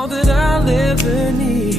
All that I'll ever need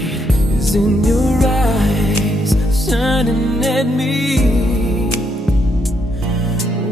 is in your eyes, shining at me.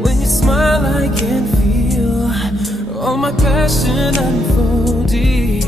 When you smile, I can feel all my passion unfolding.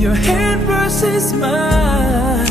Your hand versus mine,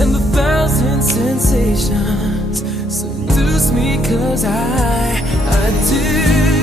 and the thousand sensations seduce me, cause I, I do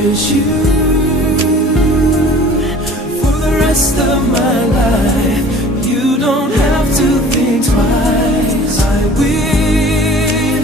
cherish you for the rest of my life. You don't have to think twice. I will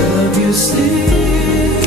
love you still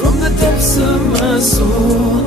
from the depths of my soul.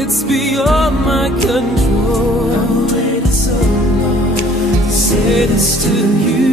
It's beyond my control. I waited so long to say this to you.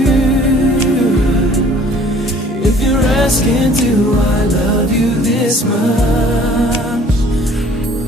If you're asking, do I love you this much?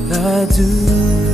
Well, I do.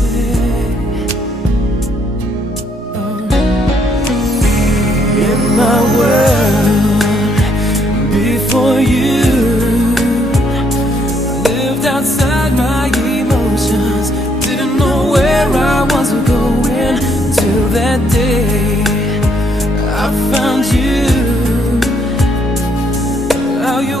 How you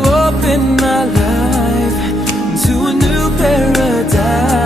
my life a new paradise.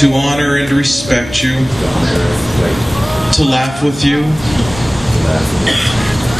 To honor and respect you, to laugh with you,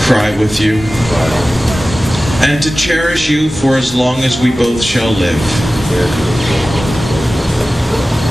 cry with you, and to cherish you for as long as we both shall live.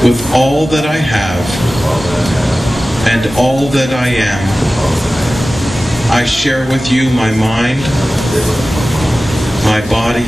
With all that I have and all that I am, I share with you my mind, my body,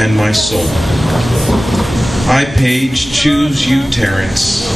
and my soul. I, Paige, choose you, Terence,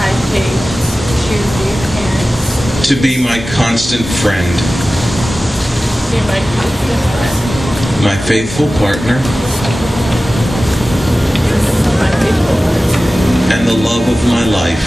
I take choose you, Terence, to be my constant friend, be my constant friend, my faithful partner, my faithful friend, and the love of my life.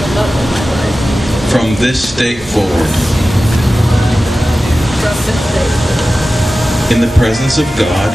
The love of my life. from this day forward. In the presence of God,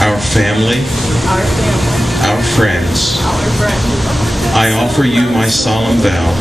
our family, our friends, I offer you my solemn vow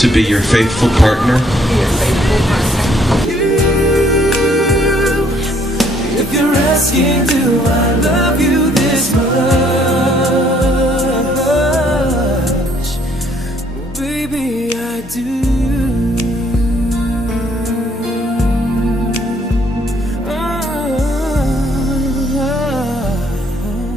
to be your faithful partner. If you're asking, do I love you